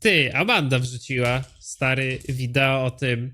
Ty, Amanda wrzuciła stary wideo o tym,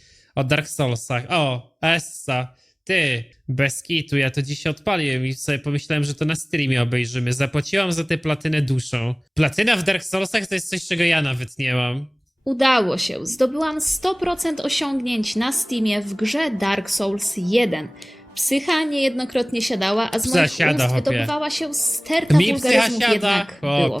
o Dark Soulsach. O, Essa. Ty, bez kitu, ja to dzisiaj odpaliłem i sobie pomyślałem, że to na streamie obejrzymy. Zapłaciłam za tę platynę duszą. Platyna w Dark Soulsach to jest coś, czego ja nawet nie mam. Udało się. Zdobyłam 100% osiągnięć na Steamie w grze Dark Souls 1. Psycha niejednokrotnie siadała, a z moich siada, ust wydobywała się sterta Mi psycha wulgaryzmów, siada, jednak było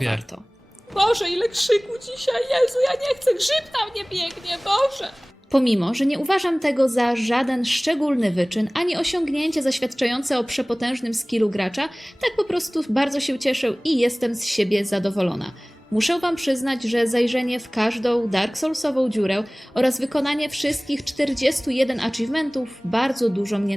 warto. Boże, ile krzyku dzisiaj, Jezu, ja nie chcę, grzyb na mnie biegnie, Boże! Pomimo, że nie uważam tego za żaden szczególny wyczyn, ani osiągnięcie zaświadczające o przepotężnym skillu gracza, tak po prostu bardzo się cieszę i jestem z siebie zadowolona. Muszę Wam przyznać, że zajrzenie w każdą Dark Soulsową dziurę oraz wykonanie wszystkich 41 achievementów bardzo dużo mnie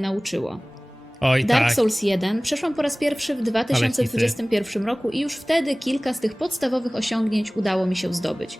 nauczyło. Oj Dark tak. Souls 1 przeszłam po raz pierwszy w 2021 roku i już wtedy kilka z tych podstawowych osiągnięć udało mi się zdobyć.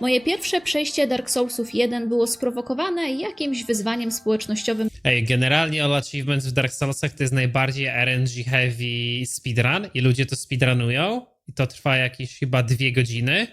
Moje pierwsze przejście Dark Soulsów 1 było sprowokowane jakimś wyzwaniem społecznościowym Ej, generalnie All Achievements w Dark Soulsach to jest najbardziej RNG heavy speedrun i ludzie to speedrunują i to trwa jakieś chyba dwie godziny.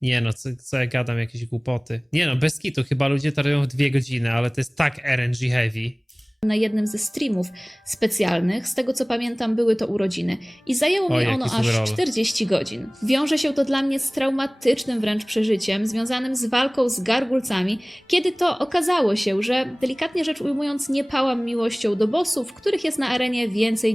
Nie no, co, co ja gadam, jakieś głupoty. Nie no, bez kitu, chyba ludzie to robią w dwie godziny, ale to jest tak RNG heavy. Na jednym ze streamów specjalnych. Z tego co pamiętam, były to urodziny. I zajęło O, mi ono aż 40 godzin. Wiąże się to dla mnie z traumatycznym wręcz przeżyciem, związanym z walką z gargulcami, kiedy to okazało się, że delikatnie rzecz ujmując, nie pałam miłością do bossów, których jest na arenie więcej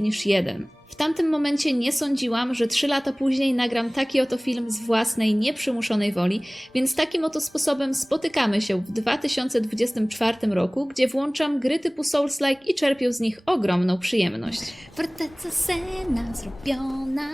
niż jeden. W tamtym momencie nie sądziłam, że trzy lata później nagram taki oto film z własnej, nieprzymuszonej woli, więc takim oto sposobem spotykamy się w 2024 roku, gdzie włączam gry typu Souls-like i czerpię z nich ogromną przyjemność. Forteca Sena zrobiona.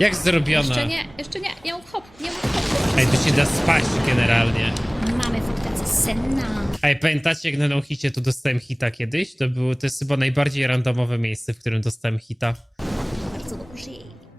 Jak zrobiona? Jeszcze nie, jeszcze nie, nie mów hop, nie mów hop. Ej, tu się da spać generalnie. Sena. Ej, pamiętacie jak na No Hicie tu dostałem hita kiedyś? To było, to jest chyba najbardziej randomowe miejsce, w którym dostałem hita. Bardzo dobrze.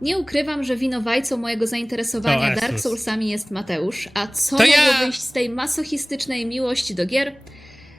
Nie ukrywam, że winowajcą mojego To zainteresowania. Dark Soulsami jest Mateusz, a co To mogło ja! wyjść z tej masochistycznej miłości do gier?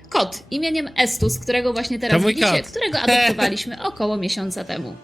Kot imieniem Estus, którego właśnie teraz To mój widzicie, kot. którego adoptowaliśmy około miesiąca temu.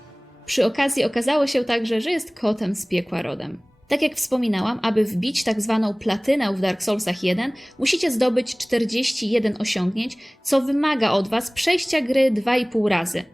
Przy okazji okazało się także, że jest kotem z piekła rodem. Tak jak wspominałam, aby wbić tak zwaną platynę w Dark Soulsach 1, musicie zdobyć 41 osiągnięć, co wymaga od Was przejścia gry 2,5 razy.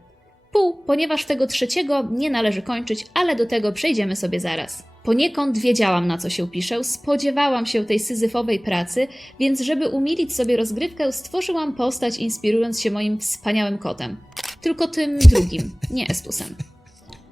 Pół, ponieważ tego trzeciego nie należy kończyć, ale do tego przejdziemy sobie zaraz. Poniekąd wiedziałam, na co się piszę, spodziewałam się tej syzyfowej pracy, więc żeby umilić sobie rozgrywkę, stworzyłam postać inspirując się moim wspaniałym kotem. Tylko tym drugim, nie Estusem.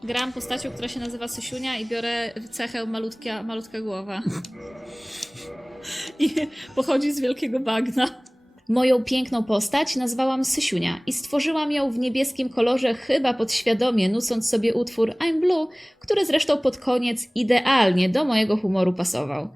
Gram postacią, która się nazywa Sysiunia i biorę cechę malutka, malutka głowa. I pochodzi z wielkiego bagna. Moją piękną postać nazwałam Sysiunia i stworzyłam ją w niebieskim kolorze chyba podświadomie, nucąc sobie utwór I'm Blue, który zresztą pod koniec idealnie do mojego humoru pasował.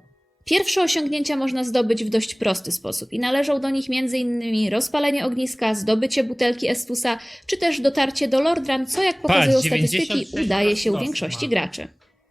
Pierwsze osiągnięcia można zdobyć w dość prosty sposób i należą do nich m.in. rozpalenie ogniska, zdobycie butelki Estusa, czy też dotarcie do Lordran, co jak pokazują Patrz, statystyki 96% udaje się losu większości ma. graczy.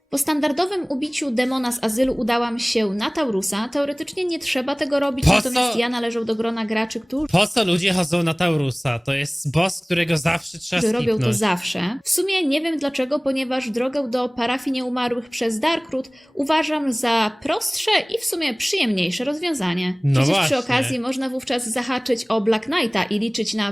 Po standardowym ubiciu demona z azylu udałam się na Taurusa. Teoretycznie nie trzeba tego robić, Po natomiast co? ja należę do grona graczy, którzy Po co ludzie chodzą na Taurusa? To jest boss, którego zawsze trzeba robią to skipnąć. zawsze. W sumie nie wiem dlaczego, ponieważ drogę do parafii nieumarłych przez Darkroot uważam za prostsze i w sumie przyjemniejsze rozwiązanie. No Przecież właśnie. przy okazji można wówczas zahaczyć o Black Knighta i liczyć na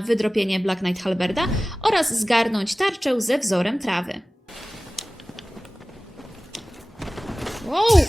wydropienie Black Knight Halberda oraz zgarnąć tarczę ze wzorem trawy. Wow!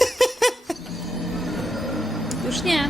Już nie.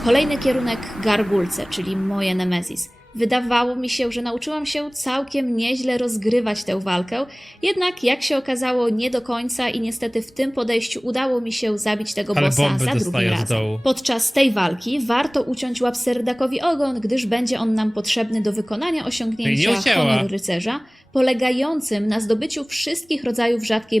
Kolejny kierunek gargulce, czyli moje Nemezis. Wydawało mi się, że nauczyłam się całkiem nieźle rozgrywać tę walkę, jednak jak się okazało nie do końca i niestety w tym podejściu udało mi się zabić tego Ale bossa bomby za drugim dostają z razem. dołu. Podczas tej walki warto uciąć łapserdakowi ogon, gdyż będzie on nam potrzebny do wykonania nie osiągnięcia ucięła. Honor Rycerza, polegającym na zdobyciu wszystkich rodzajów rzadkiej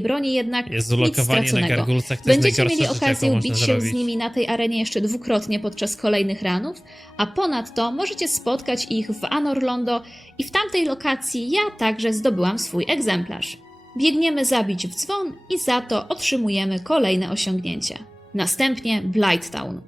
broni, jednak Jezu, nic straconego. Będziecie mieli okazję bić się zrobić. z nimi na tej arenie jeszcze dwukrotnie podczas kolejnych ranów, a ponadto możecie spotkać ich w Anorlondo i w tamtej lokacji ja także zdobyłam swój egzemplarz. Biegniemy zabić w dzwon i za to otrzymujemy kolejne osiągnięcie. Następnie Blighttown.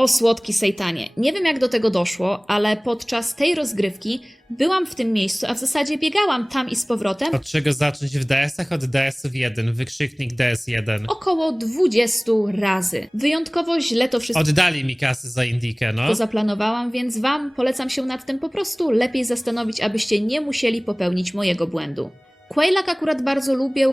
O słodki sejtanie. Nie wiem jak do tego doszło, ale podczas tej rozgrywki byłam w tym miejscu, a w zasadzie biegałam tam i z powrotem Od czego zacząć w DS-ach? Od DS-ów 1, wykrzyknik DS1. około 20 razy. Wyjątkowo źle to wszystko Oddali mi kasy za Indikę, no. zaplanowałam, więc Wam polecam się nad tym po prostu lepiej zastanowić, abyście nie musieli popełnić mojego błędu. Quailak akurat bardzo lubię,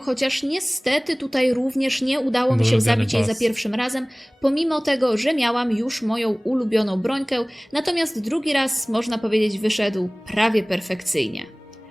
chociaż niestety tutaj również nie udało mi się zabić jej za pierwszym razem, pomimo tego, że miałam już moją ulubioną brońkę, natomiast drugi raz, można powiedzieć, wyszedł prawie perfekcyjnie.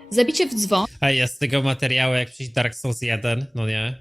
Zabicie w dzwon A ja z tego materiału, jak przyjść Dark Souls 1, no nie?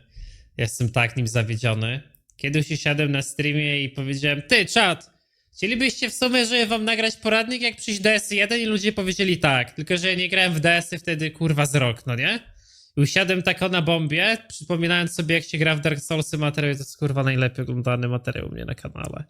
Jestem tak nim zawiedziony. Kiedyś usiadłem na streamie i powiedziałem, ty czat, chcielibyście w sumie, żeby wam nagrać poradnik, jak przyjść DS1 i ludzie powiedzieli tak, tylko że ja nie grałem w DS-y wtedy kurwa z rok, no nie? Usiadłem tak o na bombie, przypominając sobie jak się gra w Dark Soulsy materiał, to jest kurwa najlepiej oglądany materiał u mnie na kanale.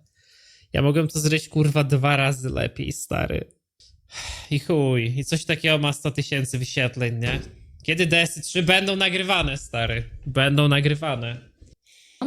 Ja mogłem to zrobić kurwa dwa razy lepiej, stary. I chuj, i coś takiego ma 100 tysięcy wyświetleń, nie? Kiedy DS3 będą nagrywane, stary? Będą nagrywane.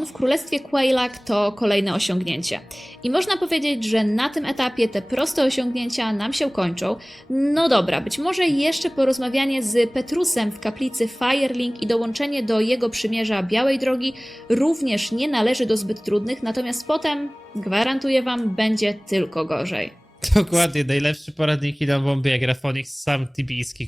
W Królestwie Quailak to kolejne osiągnięcie. I można powiedzieć, że na tym etapie te proste osiągnięcia nam się kończą. No dobra, być może jeszcze porozmawianie z Petrusem w kaplicy Firelink i dołączenie do jego przymierza Białej Drogi również nie należy do zbyt trudnych, natomiast potem, gwarantuję Wam, będzie tylko gorzej. Dokładnie, najlepsze poradniki na bombie, jak Grafonix sam tibijski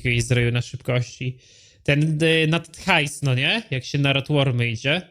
kiedyś zrobił na szybkości. Ten y, na ten hajs, no nie? Jak się na Rotwormy idzie.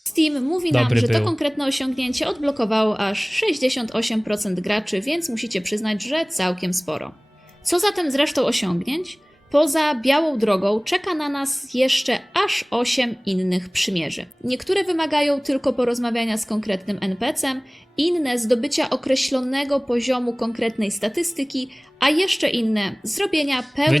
Steam mówi nam, Dobry że to był. konkretne osiągnięcie odblokowało aż 68% graczy, więc musicie przyznać, że całkiem sporo. Co zatem z resztą osiągnięć? Poza białą drogą czeka na nas jeszcze aż 8 innych przymierzy. Niektóre wymagają tylko porozmawiania z konkretnym NPC-em, inne zdobycia określonego poziomu konkretnej statystyki, a jeszcze inne zrobienia pełnej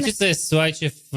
Wiecie co jest, słuchajcie, w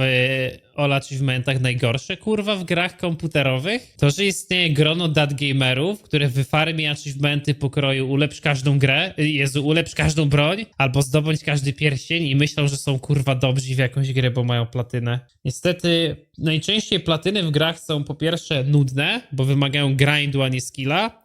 all achievementach najgorsze, kurwa, w grach komputerowych? To, że istnieje grono dat gamerów, które wyfarmi achievementy pokroju ulepsz każdą grę, y, Jezu, ulepsz każdą broń, albo zdobądź każdy pierścień i myślą, że są kurwa dobrzy w jakąś grę, bo mają platynę. Niestety, najczęściej platyny w grach są po pierwsze nudne, bo wymagają grindu, a nie skilla,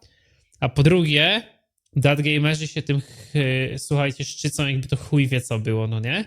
a po drugie, dat gamerzy się tym, ch- słuchajcie, szczycą, jakby to chuj wie co było, no nie?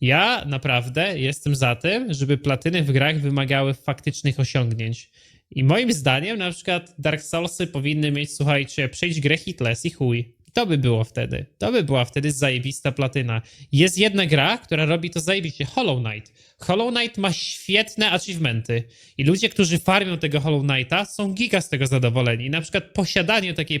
Ja naprawdę jestem za tym, żeby platyny w grach wymagały faktycznych osiągnięć. I moim zdaniem, na przykład Dark Soulsy powinny mieć, słuchajcie, przejść grę hitless i chuj. To by było wtedy. To by była wtedy zajebista platyna. Jest jedna gra, która robi to zajebiście. Hollow Knight. Hollow Knight ma świetne achievementy. I ludzie, którzy farmią tego Hollow Knighta, są giga z tego zadowoleni. Na przykład posiadanie takiej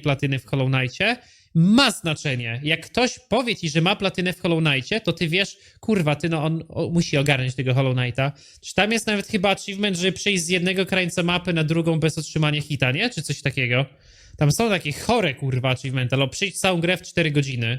platyny w Hollow Knightie ma znaczenie. Jak ktoś powie ci, że ma platynę w Hollow Knightie, to ty wiesz, kurwa, ty no on o, musi ogarnąć tego Hollow Knighta. Czy tam jest nawet chyba achievement, żeby przejść z jednego krańca mapy na drugą bez otrzymania hita, nie? Czy coś takiego? Tam są takie chore, kurwa, achievementy, ale przejść całą grę w 4 godziny.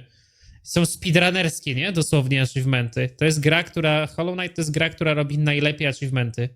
Są speedrunnerskie, nie? Dosłownie achievementy. To jest gra, która... Hollow Knight to jest gra, która robi najlepiej achievementy.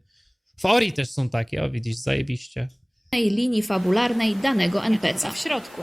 W Ori też są takie, o widzisz, zajebiście. linii fabularnej danego NPC. W środku.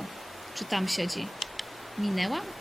Czy tam siedzi? Minęłam?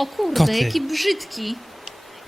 O kurde, Koty. jaki brzydki.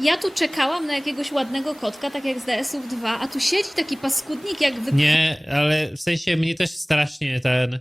Ja tu czekałam na jakiegoś ładnego kotka, tak jak z DS-ów 2, a tu siedzi taki paskudnik jak wy... Nie, ale w sensie mnie też strasznie ten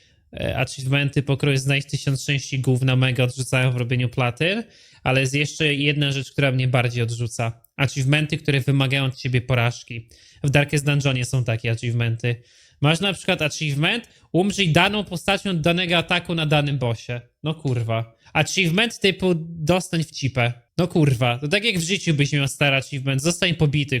e, achievementy pokroju znajdź tysiąc części gówna mega odrzucają w robieniu platyn, ale jest jeszcze jedna rzecz, która mnie bardziej odrzuca. Achievementy, które wymagają od ciebie porażki. W Darkest Dungeonie są takie achievementy. Masz na przykład achievement, umrzyj daną postacią od danego ataku na danym bossie. No kurwa. Achievement typu dostań w cipę. No kurwa. To tak jak w życiu byś miał stary achievement. Zostań pobity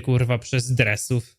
kurwa przez dresów.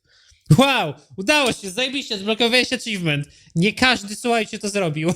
Wow, udało się, zajebiście, zblokowałeś achievement. Nie każdy, słuchajcie, to zrobił.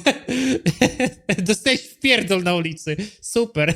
Dostałeś w pierdol na ulicy. Super.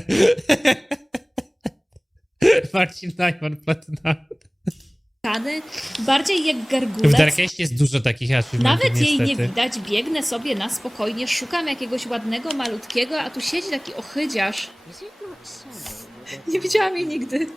Marcin Najman, platyna. Kany, bardziej jak W gargulec. Darkeście jest dużo takich achievementów, Nawet jej niestety. nie widać, biegnę sobie na spokojnie, szukam jakiegoś ładnego, malutkiego, a tu siedzi taki ochydziarz. Nie widziałam jej nigdy.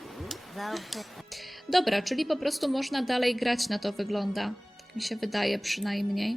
Dobra, czyli po prostu można dalej grać, na to wygląda. Tak mi się wydaje przynajmniej.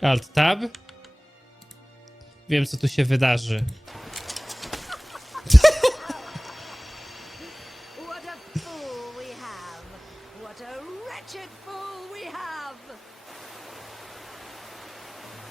Alt tab. Wiem, co tu się wydarzy.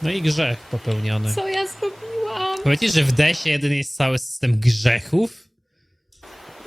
No i grzech popełniony. Co ja zrobiłam? Powiecie, że w DS1 jest cały system grzechów?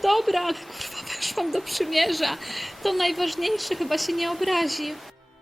Dobra, ale kurwa, weszłam do przymierza. To najważniejsze, chyba się nie obrazi.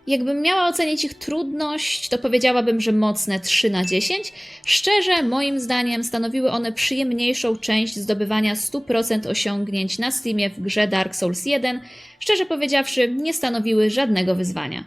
Jakbym miała ocenić ich trudność, to powiedziałabym, że mocne 3 na 10. Szczerze, moim zdaniem stanowiły one przyjemniejszą część zdobywania 100% osiągnięć na Steamie w grze Dark Souls 1. Szczerze powiedziawszy, nie stanowiły żadnego wyzwania.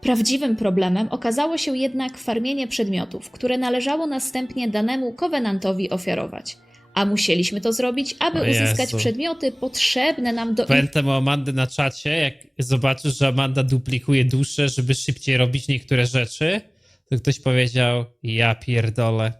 Prawdziwym problemem okazało się jednak farmienie przedmiotów, które należało następnie danemu kowenantowi ofiarować. A musieliśmy to zrobić, aby uzyskać przedmioty potrzebne nam do Pamiętam o Amandy na czacie, jak zobaczysz, że Amanda duplikuje duszę, żeby szybciej robić niektóre rzeczy, to ktoś powiedział, ja pierdolę.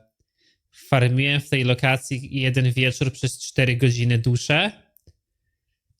Farmiłem w tej lokacji jeden wieczór przez 4 godziny duszę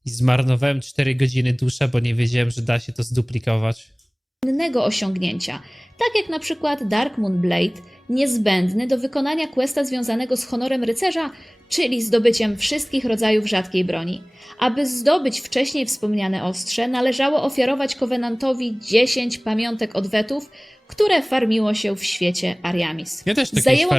i zmarnowałem 4 godziny duszę, bo nie wiedziałem, że da się to zduplikować. Innego osiągnięcia, tak jak na przykład Dark Moon Blade, niezbędny do wykonania questa związanego z honorem rycerza, czyli zdobyciem wszystkich rodzajów rzadkiej broni. Aby zdobyć wcześniej wspomniane ostrze, należało ofiarować Covenantowi 10 pamiątek odwetów, które farmiło się w świecie Ariamis. Ja też Zajęło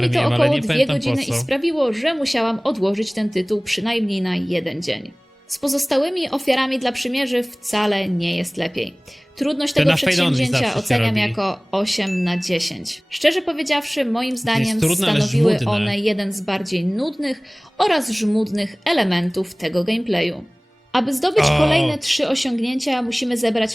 mi to około dwie godziny i sprawiło, że musiałam odłożyć ten tytuł przynajmniej na jeden dzień. Z pozostałymi ofiarami dla przymierzy wcale nie jest lepiej. Trudność tego przedsięwzięcia oceniam jako 8 na 10. Szczerze powiedziawszy, moim zdaniem trudne, stanowiły one jeden z bardziej nudnych oraz żmudnych elementów tego gameplayu. Aby zdobyć O! kolejne trzy osiągnięcia, musimy zebrać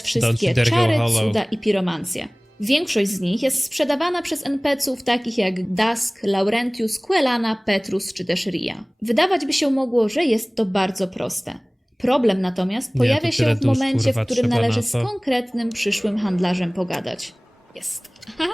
wszystkie czary, cuda i piromancję. Większość z nich jest sprzedawana przez NPC-ów takich jak Dusk, Laurentius, Quelana, Petrus czy też Ria. Wydawać by się mogło, że jest to bardzo proste. Problem natomiast Nie, pojawia to się w momencie, kurwa, w którym trzeba należy na z to. konkretnym przyszłym handlarzem pogadać. Jest.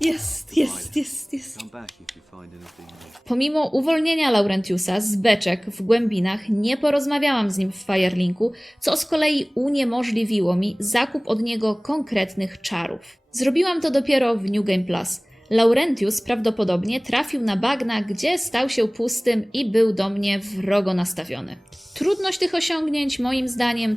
Jest, jest, jest, jest. Come back if you find anything new. Pomimo uwolnienia Laurentiusa z beczek w głębinach, nie porozmawiałam z nim w Firelinku, co z kolei uniemożliwiło mi zakup od niego konkretnych czarów. Zrobiłam to dopiero w New Game Plus. Laurentius prawdopodobnie trafił na bagna, gdzie stał się pustym i był do mnie wrogo nastawiony. Trudność tych osiągnięć, moim zdaniem,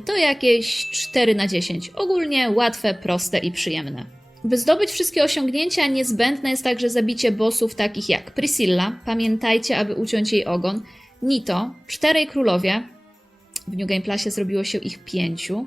to jakieś 4 na 10. Ogólnie łatwe, proste i przyjemne. By zdobyć wszystkie osiągnięcia, niezbędne jest także zabicie bossów takich jak Priscilla, pamiętajcie, aby uciąć jej ogon, Nito, Czterej Królowie, w New Game Plusie zrobiło się ich pięciu,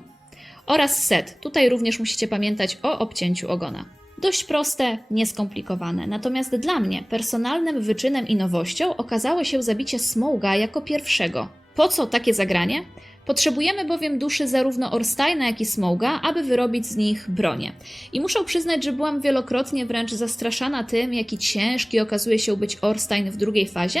oraz Set. Tutaj również musicie pamiętać o obcięciu ogona. Dość proste, nieskomplikowane. Natomiast dla mnie personalnym wyczynem i nowością okazało się zabicie Smoga jako pierwszego. Po co takie zagranie? Potrzebujemy bowiem duszy zarówno Orsteina, jak i Smoga, aby wyrobić z nich bronię. I muszę przyznać, że byłam wielokrotnie wręcz zastraszana tym, jaki ciężki okazuje się być Orstein w drugiej fazie,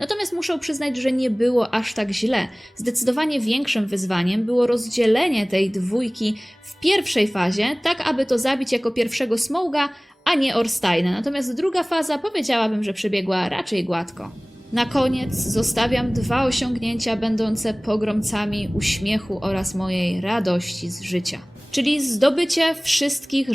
natomiast muszę przyznać, że nie było aż tak źle. Zdecydowanie większym wyzwaniem było rozdzielenie tej dwójki w pierwszej fazie, tak aby to zabić jako pierwszego Smoga, a nie Orsteina. Natomiast druga faza powiedziałabym, że przebiegła raczej gładko. Na koniec zostawiam dwa osiągnięcia będące pogromcami uśmiechu oraz mojej radości z życia. Czyli zdobycie wszystkich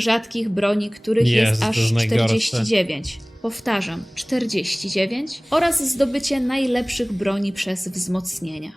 rzadkich broni, których Jezu, jest aż jest najgorsze. 49. Powtarzam, 49. Oraz zdobycie najlepszych broni przez wzmocnienia.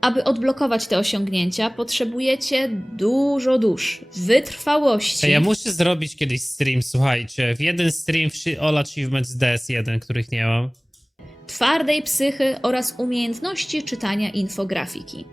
Aby odblokować te osiągnięcia, potrzebujecie dużo dusz, wytrwałości. Ja muszę zrobić kiedyś stream, słuchajcie. W jeden stream all achievements DS1, których nie mam. Twardej psychy oraz umiejętności czytania infografiki.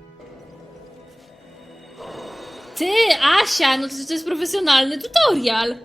Ty, Asia, no to, to jest profesjonalny tutorial.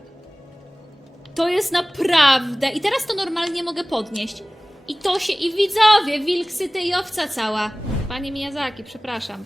To jest naprawdę. I teraz to normalnie mogę podnieść. I to się, i widzowie, wilk syty i owca cała. Panie Miyazaki, przepraszam.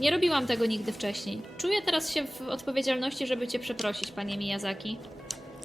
Nie robiłam tego nigdy wcześniej. Czuję teraz się w odpowiedzialności, żeby cię przeprosić, panie Miyazaki.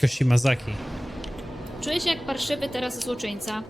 Koshimazaki. Czuję się jak parszywy teraz złoczyńca.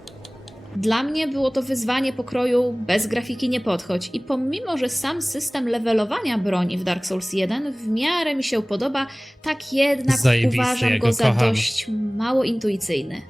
Dla mnie było to wyzwanie pokroju bez grafiki nie podchodź i pomimo, że sam system levelowania broni w Dark Souls 1 w miarę mi się podoba, tak jednak Zajebisty, uważam ja go go za kocham. dość mało intuicyjny.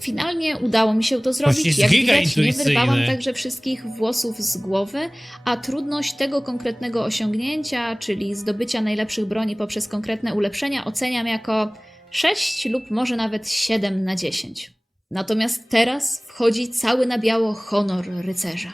Finalnie udało mi się to zrobić. Jak widać, nie wyrwałam także wszystkich włosów z głowy, a trudność tego konkretnego osiągnięcia, czyli zdobycia najlepszych broni poprzez konkretne ulepszenia, oceniam jako 6 lub może nawet 7 na 10. Natomiast teraz wchodzi cały na biało honor rycerza.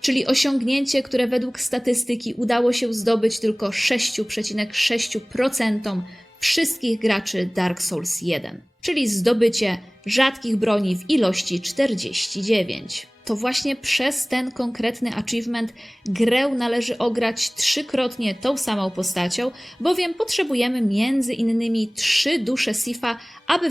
Czyli osiągnięcie, które według statystyki udało się zdobyć tylko 6,6% wszystkich graczy Dark Souls 1. czyli zdobycie rzadkich broni w ilości 49. To właśnie przez ten konkretny achievement grę należy ograć trzykrotnie tą samą postacią, bowiem potrzebujemy między innymi trzy dusze Sifa, aby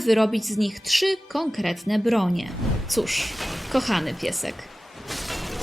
wyrobić z nich trzy konkretne bronie. Cóż, kochany piesek,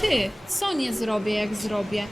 Ty, co nie zrobię, jak zrobię?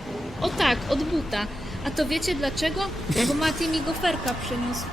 O tak, od buta. A to wiecie dlaczego? Bo Mati mi goferka przyniósł.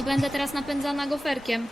I będę teraz napędzana goferkiem.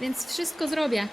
Więc wszystko zrobię.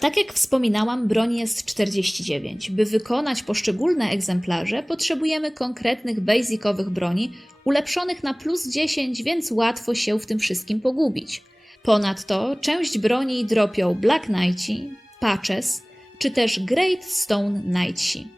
Tak jak wspominałam, broni jest 49. By wykonać poszczególne egzemplarze, potrzebujemy konkretnych basicowych broni, ulepszonych na plus 10, więc łatwo się w tym wszystkim pogubić. Ponadto część broni dropią Black Knighti, Patches, czy też Great Stone Knightsi.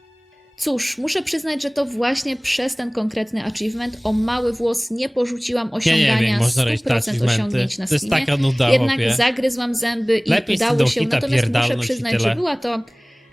Cóż, muszę przyznać, że to właśnie przez ten konkretny achievement o mały włos nie porzuciłam Ja nie osiągania robić te 100% achievementy. osiągnięć na To jest Steamie. taka nuda, Jednak chłopie. zagryzłam zęby i Lepiej udało się, natomiast muszę przyznać, że była to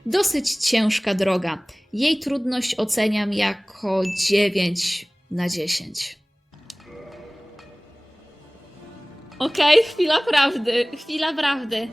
dosyć ciężka droga. Jej trudność oceniam jako 9 na 10. Okej, chwila prawdy, chwila prawdy.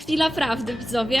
Chwila prawdy, widzowie.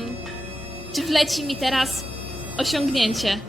Czy wleci mi teraz osiągnięcie?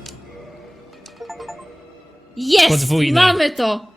Jest! Podwójne. Mamy to!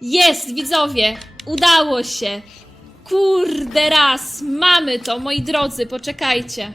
Jest, widzowie! Udało się! Kurde raz! Mamy to, moi drodzy, poczekajcie.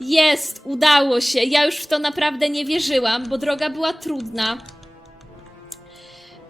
Jest, udało się. Ja już w to naprawdę nie wierzyłam, bo droga była trudna.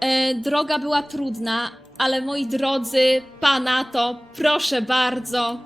E, droga była trudna, ale moi drodzy, pana to proszę bardzo,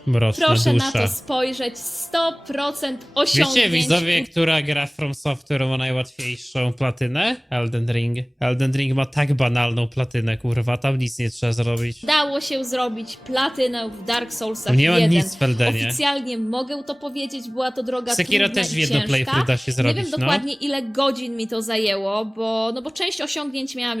Mroczna proszę na dusza. to spojrzeć. 100% osiągnięć. Wiecie, widzowie, która gra From Software ma najłatwiejszą platynę? Elden Ring. Elden Ring ma tak banalną platynę, kurwa, tam nic nie trzeba zrobić. Udało się zrobić platynę w Dark Soulsach Nie ma 1. nic w Eldenie. Oficjalnie mogę to powiedzieć, była to droga Sekiro też w jedno playthrough da się Nie zrobić, wiem no. dokładnie ile godzin mi to zajęło, bo, no bo część osiągnięć miałam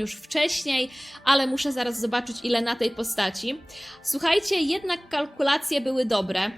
już wcześniej, ale muszę zaraz zobaczyć ile na tej postaci. Słuchajcie, jednak kalkulacje były dobre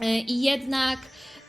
Yy, i jednak,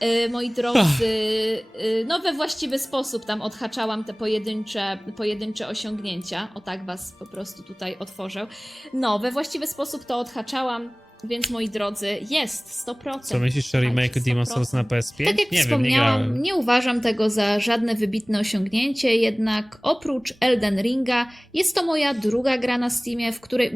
yy, moi drodzy, yy, no we właściwy sposób tam odhaczałam te pojedyncze, pojedyncze osiągnięcia. O tak was po prostu tutaj otworzę. No, we właściwy sposób to odhaczałam, więc moi drodzy, jest 100%. Co myślisz o remake Demon's Souls na 100%. PS5? Tak jak nie wiem, nie wspomniałam, nie uważam tego za żadne wybitne osiągnięcie, jednak oprócz Elden Ringa jest to moja druga gra na Steamie, w której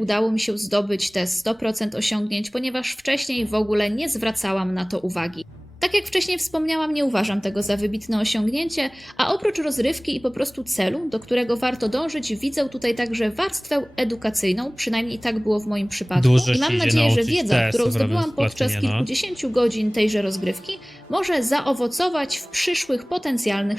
udało mi się zdobyć te 100% osiągnięć, ponieważ wcześniej w ogóle nie zwracałam na to uwagi. Tak jak wcześniej wspomniałam, nie uważam tego za wybitne osiągnięcie, a oprócz rozrywki i po prostu celu, do którego warto dążyć, widzę tutaj także warstwę edukacyjną, przynajmniej tak było w moim przypadku. Dużo I mam nadzieję, że wiedza, którą zdobyłam podczas no. kilkudziesięciu godzin tejże rozgrywki, może zaowocować w przyszłych potencjalnych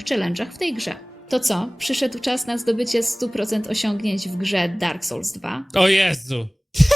challenge'ach w tej grze. To co? Przyszedł czas na zdobycie 100% osiągnięć w grze Dark Souls 2. O Jezu!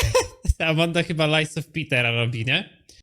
Amanda chyba Lies of Petera robi, nie?